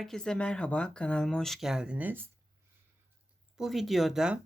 Herkese merhaba, kanalıma hoş geldiniz. Bu videoda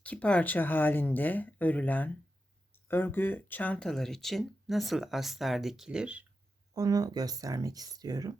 iki parça halinde örülen örgü çantalar için nasıl astar dikilir onu göstermek istiyorum.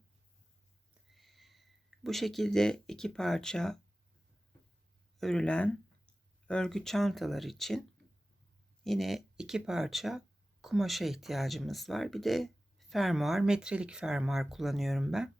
Bu şekilde iki parça örülen örgü çantalar için yine iki parça kumaşa ihtiyacımız var. Bir de fermuar, metrelik fermuar kullanıyorum ben.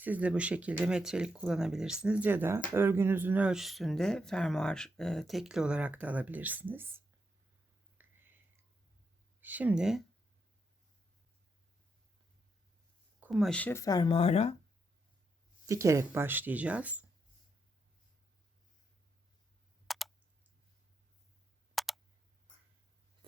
Siz de bu şekilde metrelik kullanabilirsiniz ya da örgünüzün ölçüsünde fermuar e, tekli olarak da alabilirsiniz. Şimdi kumaşı fermuara dikerek başlayacağız.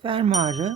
Fermuarı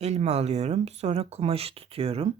elime alıyorum. Sonra kumaşı tutuyorum.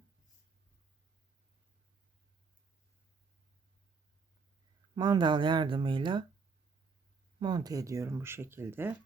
Mandal yardımıyla monte ediyorum bu şekilde.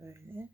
Böyle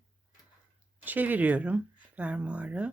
çeviriyorum fermuarı.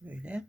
Böyle.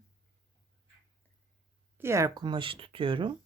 Diğer kumaşı tutuyorum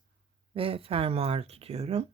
ve fermuarı tutuyorum.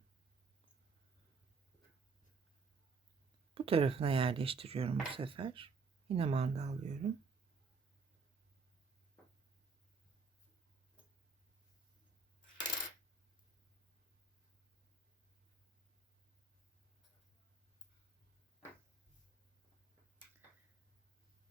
Bu tarafına yerleştiriyorum bu sefer. Yine manda alıyorum.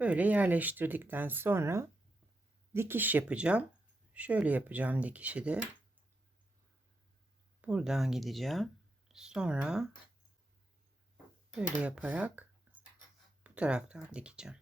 Böyle yerleştirdikten sonra dikiş yapacağım. Şöyle yapacağım dikişi de. Buradan gideceğim. Sonra Böyle yaparak bu taraftan dikeceğim.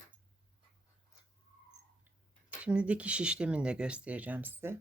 Şimdi dikiş işlemini de göstereceğim size.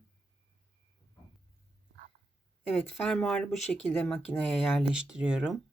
Evet fermuarı bu şekilde makineye yerleştiriyorum.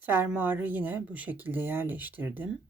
Fermuarı yine bu şekilde yerleştirdim.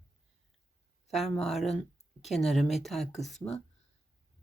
Fermuarın kenarı metal kısmı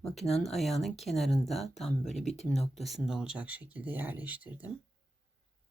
makinenin ayağının kenarında tam böyle bitim noktasında olacak şekilde yerleştirdim.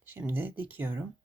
Şimdi dikiyorum.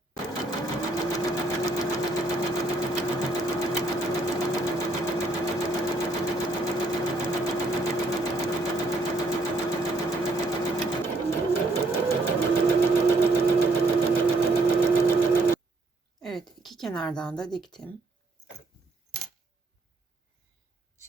Evet iki kenardan da diktim.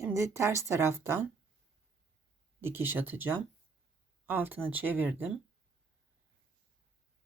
Şimdi ters taraftan dikiş atacağım. Altını çevirdim.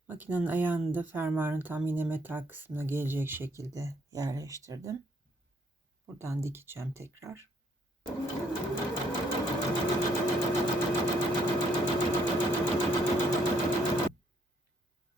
Makinenin ayağını da fermuarın tam yine metal kısmına gelecek şekilde yerleştirdim. Buradan dikeceğim tekrar.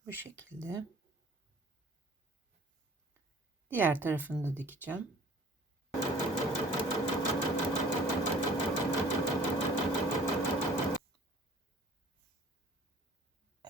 Bu şekilde. Diğer tarafını da dikeceğim.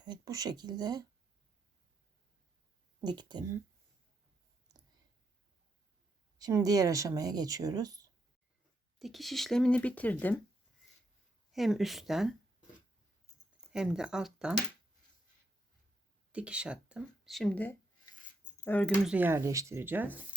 Evet bu şekilde diktim. Şimdi diğer aşamaya geçiyoruz. Dikiş işlemini bitirdim. Hem üstten hem de alttan dikiş attım. Şimdi örgümüzü yerleştireceğiz.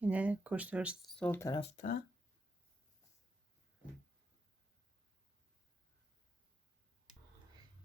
Yine kursör sol tarafta.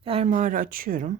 Fermuarı açıyorum.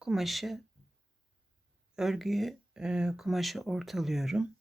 Kumaşı örgüyü e, kumaşı ortalıyorum.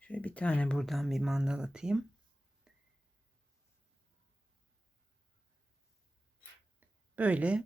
Şöyle bir tane buradan bir mandal atayım. Böyle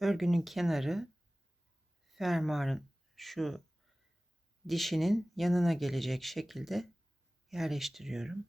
örgünün kenarı fermuarın şu dişinin yanına gelecek şekilde yerleştiriyorum.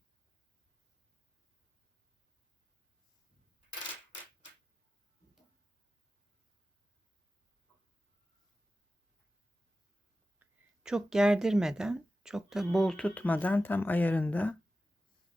Çok gerdirmeden, çok da bol tutmadan tam ayarında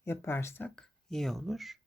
yaparsak iyi olur.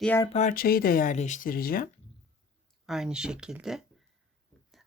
Diğer parçayı da yerleştireceğim. Aynı şekilde.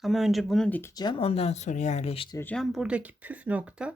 Ama önce bunu dikeceğim. Ondan sonra yerleştireceğim. Buradaki püf nokta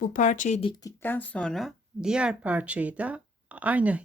bu parçayı diktikten sonra diğer parçayı da aynı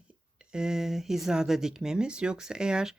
e, hizada dikmemiz. Yoksa eğer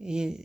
e,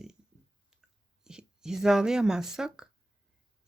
hizalayamazsak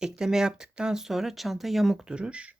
ekleme yaptıktan sonra çanta yamuk durur.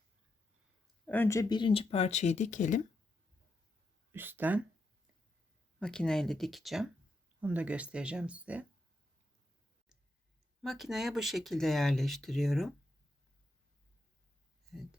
Önce birinci parçayı dikelim. Üstten makineyle dikeceğim. Onu da göstereceğim size. Makineye bu şekilde yerleştiriyorum. Evet.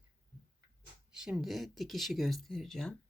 Şimdi dikişi göstereceğim.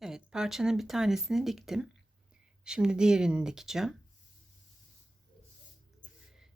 Evet, parçanın bir tanesini diktim. Şimdi diğerini dikeceğim.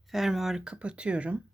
Fermuarı kapatıyorum.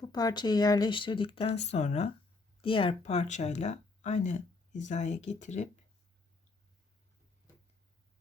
Bu parçayı yerleştirdikten sonra diğer parçayla aynı hizaya getirip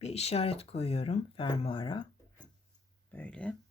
bir işaret koyuyorum fermuara. Böyle.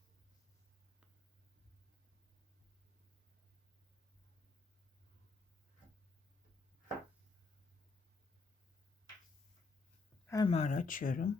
Fermuarı açıyorum.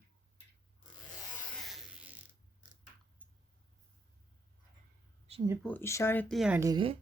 Şimdi bu işaretli yerleri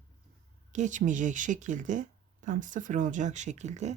geçmeyecek şekilde tam sıfır olacak şekilde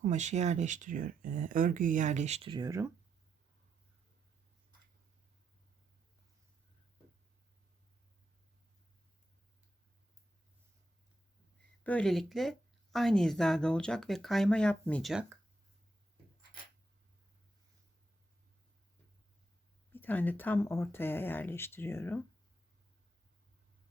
kumaşı yerleştiriyorum. E, örgüyü yerleştiriyorum. Böylelikle aynı hizada olacak ve kayma yapmayacak. Bir tane tam ortaya yerleştiriyorum.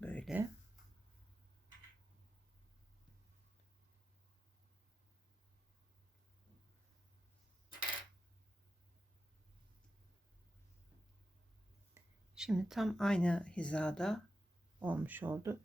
Böyle. Şimdi tam aynı hizada olmuş oldu.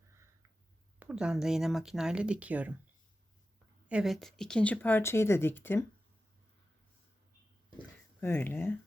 Buradan da yine makineyle dikiyorum. Evet, ikinci parçayı da diktim. Böyle.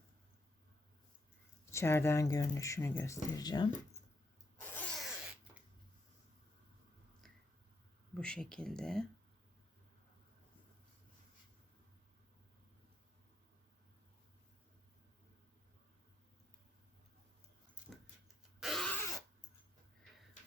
İçeriden görünüşünü göstereceğim. Bu şekilde.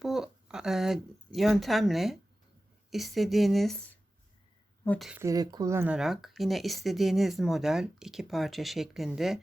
Bu e, yöntemle istediğiniz motifleri kullanarak yine istediğiniz model iki parça şeklinde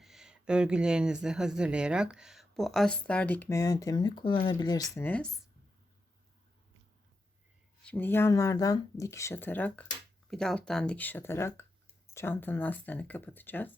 örgülerinizi hazırlayarak bu astar dikme yöntemini kullanabilirsiniz. Şimdi yanlardan dikiş atarak bir de alttan dikiş atarak çantanın astarını kapatacağız.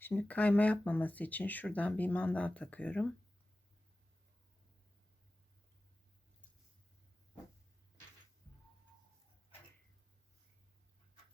Şimdi kayma yapmaması için şuradan bir mandal takıyorum.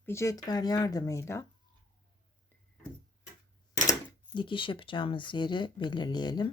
Bir cetvel yardımıyla dikiş yapacağımız yeri belirleyelim.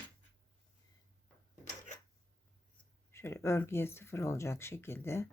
Şöyle örgüye sıfır olacak şekilde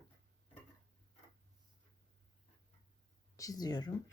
çiziyorum.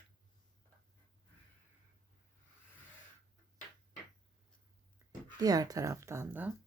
Diğer taraftan da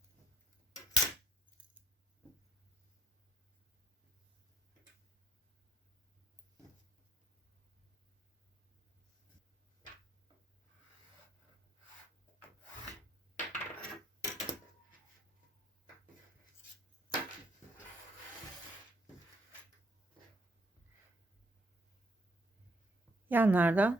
yanlardan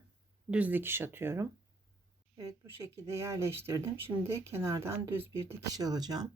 düz dikiş atıyorum. Evet bu şekilde yerleştirdim. Şimdi kenardan düz bir dikiş alacağım.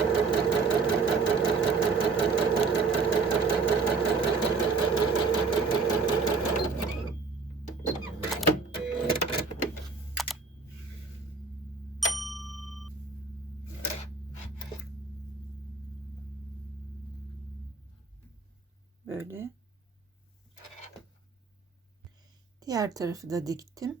Diğer tarafı da diktim.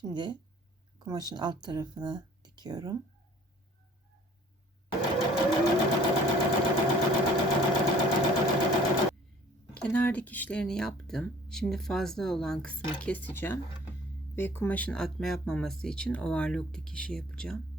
Şimdi kumaşın alt tarafını dikiyorum. Kenar dikişlerini yaptım. Şimdi fazla olan kısmı keseceğim ve kumaşın atma yapmaması için overlock dikişi yapacağım.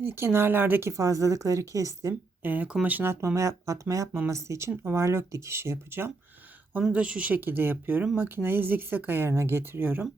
Şimdi kenarlardaki fazlalıkları kestim. E, kumaşın atmama, atma yapmaması için overlock dikişi yapacağım. Onu da şu şekilde yapıyorum. Makineyi zikzak ayarına getiriyorum.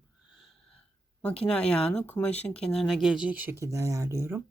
Makine ayağını kumaşın kenarına gelecek şekilde ayarlıyorum.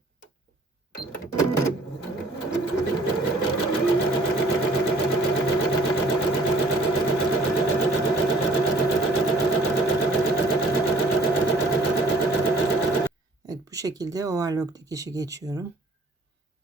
Evet bu şekilde overlock dikişi geçiyorum.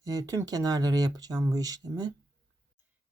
E, tüm kenarları yapacağım bu işlemi.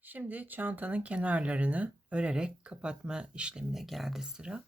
Şimdi çantanın kenarlarını örerek kapatma işlemine geldi sıra.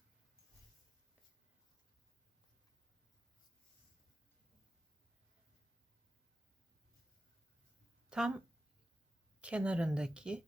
Tam kenarındaki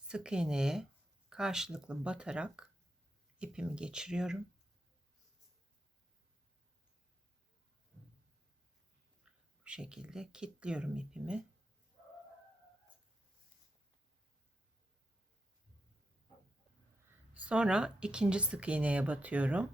sık iğneye karşılıklı batarak ipimi geçiriyorum. Bu şekilde kilitliyorum ipimi. Sonra ikinci sık iğneye batıyorum.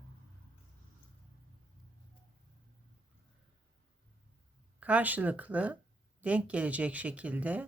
Karşılıklı denk gelecek şekilde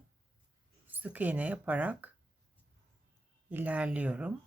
sık iğne yaparak ilerliyorum.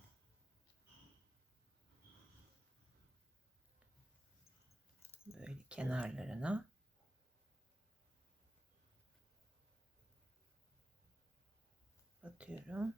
Böyle kenarlarına. Batıyorum.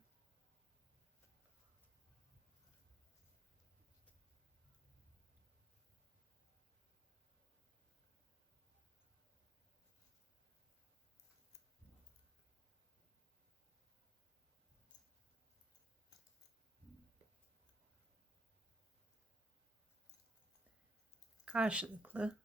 karşılıklı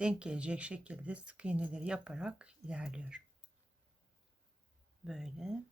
denk gelecek şekilde sık iğneleri yaparak ilerliyorum. Böyle.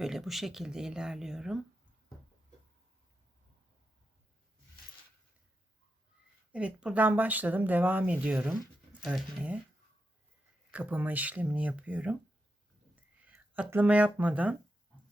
Böyle bu şekilde ilerliyorum. Evet buradan başladım. Devam ediyorum örmeye. Kapama işlemini yapıyorum. Atlama yapmadan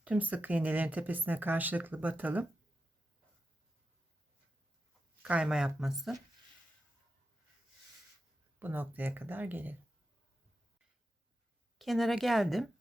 tüm sık iğnelerin tepesine karşılıklı batalım. Kayma yapması. Bu noktaya kadar gelelim. Kenara geldim.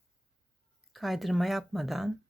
Kaydırma yapmadan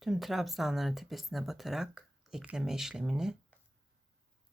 tüm trabzanların tepesine batarak ekleme işlemini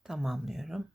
tamamlıyorum.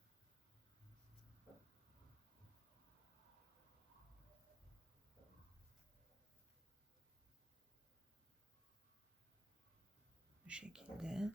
Bu şekilde.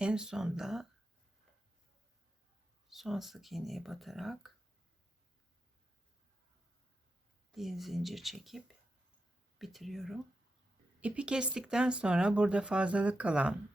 En sonda son sık iğneye batarak bir zincir çekip bitiriyorum. İpi kestikten sonra burada fazlalık kalan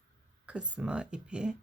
kısmı ipi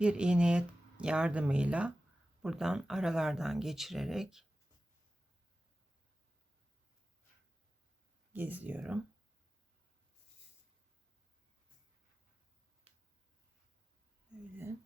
bir iğneye yardımıyla buradan aralardan geçirerek gizliyorum. Böyle.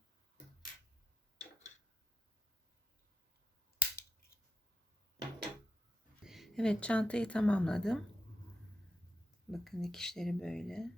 Evet çantayı tamamladım. Bakın dikişleri böyle.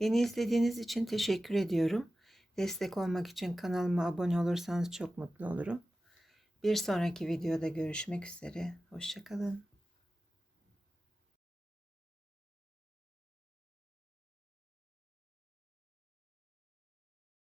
Beni izlediğiniz için teşekkür ediyorum. Destek olmak için kanalıma abone olursanız çok mutlu olurum. Bir sonraki videoda görüşmek üzere. Hoşçakalın.